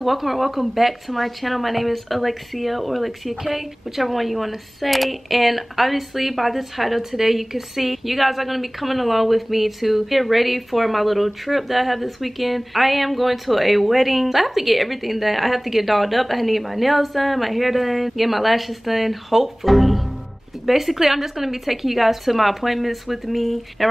welcome or welcome back to my channel. My name is alexia or alexia k whichever one you want to say. And obviously by the title today you can see you guys are going to be coming along with me to get ready for my little trip that i have this weekend. I am going to a wedding. So i have to get everything done. I have to get dolled up. I need my nails done my hair done get my lashes done hopefully basically i'm just going to be taking you guys to my appointments with me. And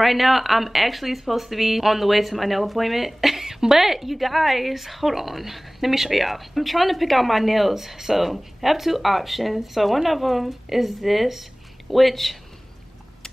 right now i'm actually supposed to be on the way to my nail appointment. But you guys hold on. Let me show y'all. I'm trying to pick out my nails. So i have two options. So one of them is this which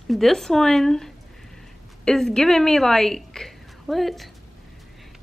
this one is giving me like what?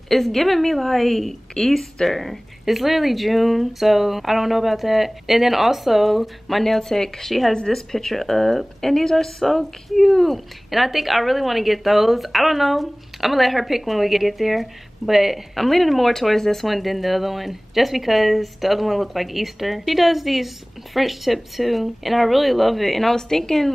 It's giving me like easter it's literally june so i don't know about that. And then also my nail tech she has this picture up and these are so cute. And i think i really want to get those. I don't know. I'm gonna let her pick when we get there but i'm leaning more towards this one than the other one just because the other one looked like easter. She does these french tip too and i really love it. And i was thinking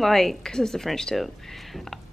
like this is the french tip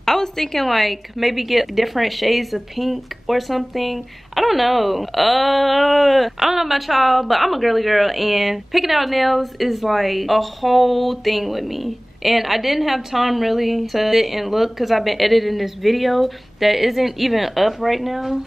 I was thinking like maybe get different shades of pink or something. I don't know. Uh, I don't know about y'all, but I'm a girly girl and picking out nails is like a whole thing with me. And I didn't have time really to sit and look because I've been editing this video that isn't even up right now.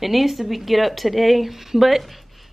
It needs to be get up today, but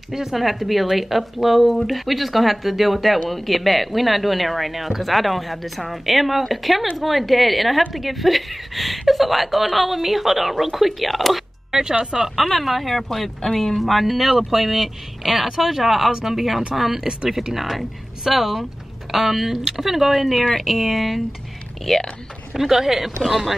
it's just gonna have to be a late upload. We're just gonna have to deal with that when we get back. We're not doing that right now because I don't have the time. And my camera's going dead and I have to get footage. It's a lot going on with me. Hold on real quick, y'all. Alright y'all, so I'm at my hair appointment, I mean my nail appointment, and I told y'all I was gonna be here on time. It's 3.59. So, um, I'm gonna go in there and yeah. Let me go ahead and put on my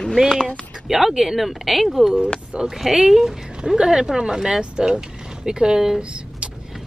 mask. Y'all getting them angles, okay? Let me go ahead and put on my mask though, because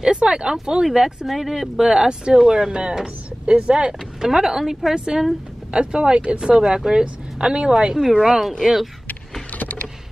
it's like I'm fully vaccinated, but I still wear a mask. Is that, am I the only person? I feel like it's so backwards. I mean, like, me wrong, if,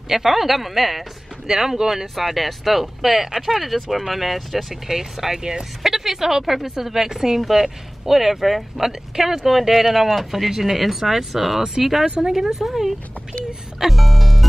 if I don't got my mask, then I'm going inside that stove. But I try to just wear my mask just in case, I guess. It defeats the whole purpose of the vaccine, but whatever. My camera's going dead and I want footage in the inside, so I'll see you guys when I get inside. Peace.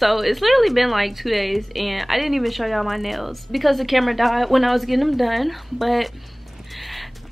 so it's literally been like two days and i didn't even show y'all my nails because the camera died when i was getting them done but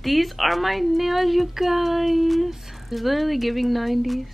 these are my nails you guys. It's literally giving 90s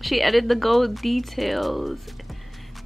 she added the gold details.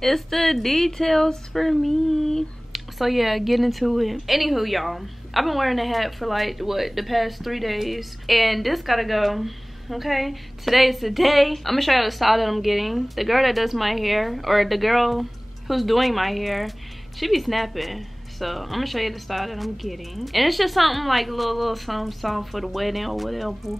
It's the details for me. So yeah get into it. Anywho y'all i've been wearing a hat for like what the past three days and this gotta go okay today is the day. I'm gonna show you the style that i'm getting. The girl that does my hair or the girl who's doing my hair she be snapping. So i'm gonna show you the style that i'm getting. And it's just something like a little little something, something for the wedding or whatever.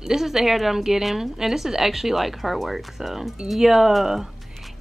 This is the hair that i'm getting and this is actually like her work so. Yeah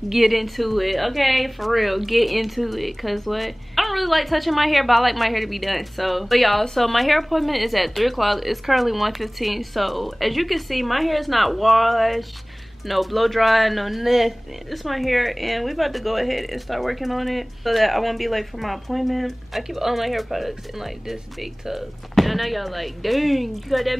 get into it. Okay for real get into it. Because what? I don't really like touching my hair but i like my hair to be done so. But y'all so my hair appointment is at three o'clock. It's currently 1:15. so as you can see my hair is not washed no blow dry no nothing. It's my hair and we about to go ahead and start working on it so that i won't be late for my appointment. I keep all my hair products in like this big tub. And i know y'all like dang you got that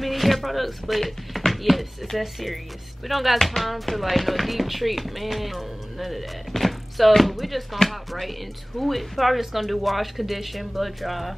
many hair products? But yes it's that serious. We don't got time for like no deep treatment no, none of that. So we're just gonna hop right into it. Probably just gonna do wash condition blow dry.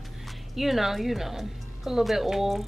You know you know. Put a little bit oil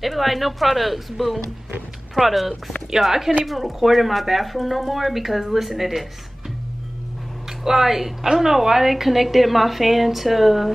they be like no products boo. Products. Yo i can't even record in my bathroom no more because listen to this. Like i don't know why they connected my fan to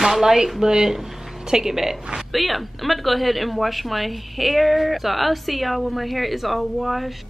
my light but take it back. But yeah i'm about to go ahead and wash my hair. So i'll see y'all when my hair is all washed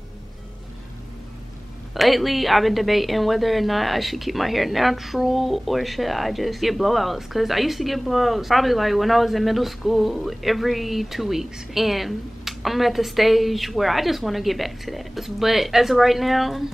lately i've been debating whether or not i should keep my hair natural or should i just get blowouts because i used to get blowouts probably like when i was in middle school every two weeks and i'm at the stage where i just want to get back to that but as of right now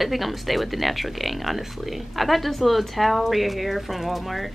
I think I'm gonna stay with the natural gang, honestly. I got this little towel for your hair from Walmart.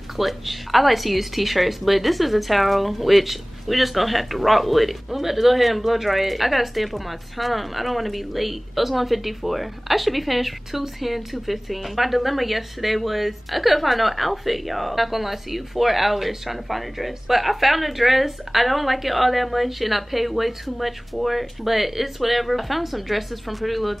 Clutch. I like to use t-shirts, but this is a towel which we just gonna have to rock with it. I'm about to go ahead and blow dry it. I gotta stay up on my time. I don't wanna be late. It was 154. I should be finished 210, 215. My dilemma yesterday was I couldn't find no outfit, y'all. Not gonna lie to you. Four hours trying to find a dress. But I found a dress. I don't like it all that much and I paid way too much for it. But it's whatever. I found some dresses from Pretty Little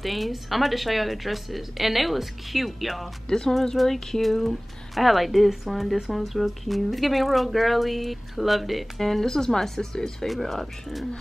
Things. I'm about to show y'all the dresses. And they was cute, y'all. This one was really cute. I had like this one. This one was real cute. It's giving me real girly. Loved it. And this was my sister's favorite option.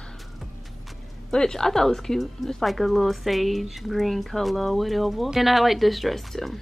Which I thought was cute. It's like a little sage green color whatever. And I like this dress too.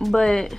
But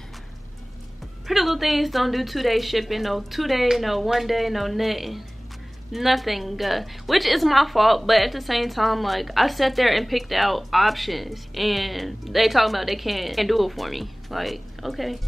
Pretty Little Things don't do two-day shipping. No two-day, no one-day, no nothing nothing uh, which is my fault but at the same time like i sat there and picked out options and they talk about they can't, can't do it for me like okay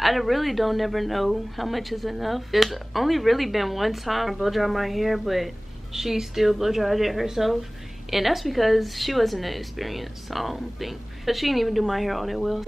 I really don't never know how much is enough. There's only really been one time I blow dry my hair, but she still blow dried it herself. And that's because she wasn't an experienced, I don't think. But she didn't even do my hair all that well.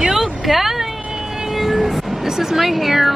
You guys, this is my hair.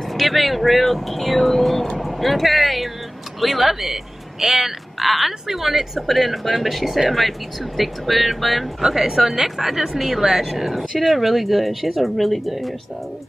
It's giving real cute okay we love it. And I honestly wanted to put it in a bun but she said it might be too thick to put it in a bun. Okay so next I just need lashes. She did really good. She's a really good hairstylist.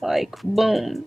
Like boom.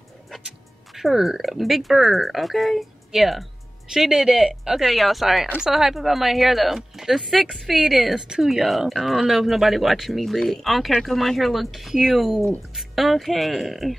Her big bird okay? Yeah she did it. Okay y'all sorry. I'm so hype about my hair though. The six feet is too y'all. I don't know if nobody watching me but i don't care because my hair look cute. Okay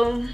so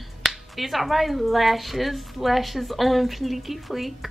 these are my lashes lashes on fleeky fleek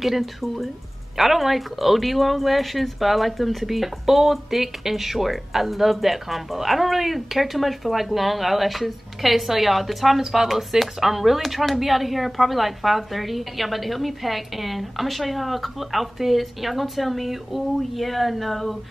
get into it I don't like OD long lashes, but I like them to be full, thick, and short. I love that combo. I don't really care too much for like long eyelashes. Okay, so y'all, the time is 5.06. I'm really trying to be out of here probably like 5.30. Y'all about to help me pack, and I'm gonna show y'all a couple outfits. Y'all gonna tell me, oh yeah, no.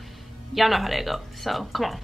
Y'all know how that go. So, come on.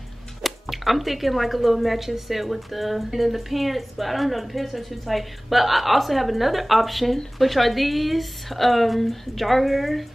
I'm thinking like a little matching set with the and then the pants, but I don't know the pants are too tight. But I also have another option, which are these um jogger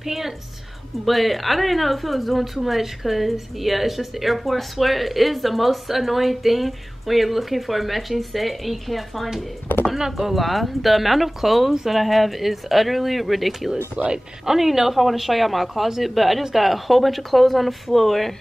pants. But I didn't know if it was doing too much because yeah, it's just the airport. I swear it is the most annoying thing when you're looking for a matching set and you can't find it. I'm not gonna lie, the amount of clothes that I have is utterly ridiculous. Like, I don't even know if I want to show y'all my closet, but I just got a whole bunch of clothes on the floor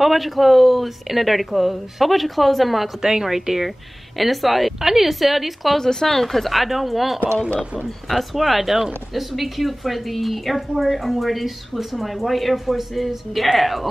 whole bunch of clothes and the dirty clothes. Whole bunch of clothes in my thing right there. And it's like i need to sell these clothes or something because i don't want all of them. I swear i don't. This would be cute for the airport. I'm wearing this with some like white air forces. Girl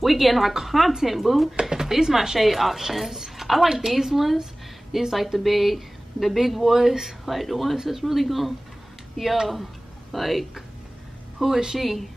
we getting our content boo. These my shade options. I like these ones. These like the big the big boys like the ones that's really going yeah like who is she?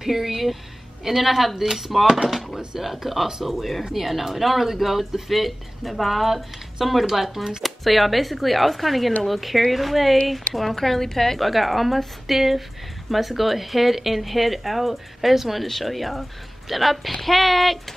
Period and then I have these small black ones that I could also wear. Yeah, no, it don't really go with the fit, the vibe. Some wear the black ones. So y'all, basically, I was kind of getting a little carried away while I'm currently packed. I got all my stiff. To go ahead and head out. I just wanted to show y'all that I packed.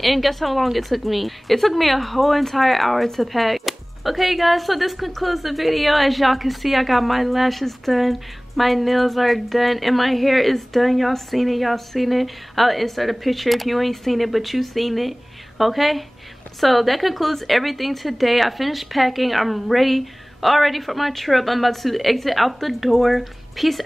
And guess how long it took me? It took me a whole entire hour to pack okay guys so this concludes the video. As y'all can see i got my lashes done my nails are done and my hair is done. Y'all seen it y'all seen it. I'll insert a picture if you ain't seen it but you seen it okay? So that concludes everything today. I finished packing. I'm ready all ready for my trip. I'm about to exit out the door. Peace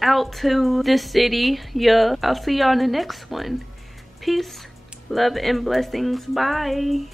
out to this city yeah. I'll see y'all in the next one. Peace love and blessings. Bye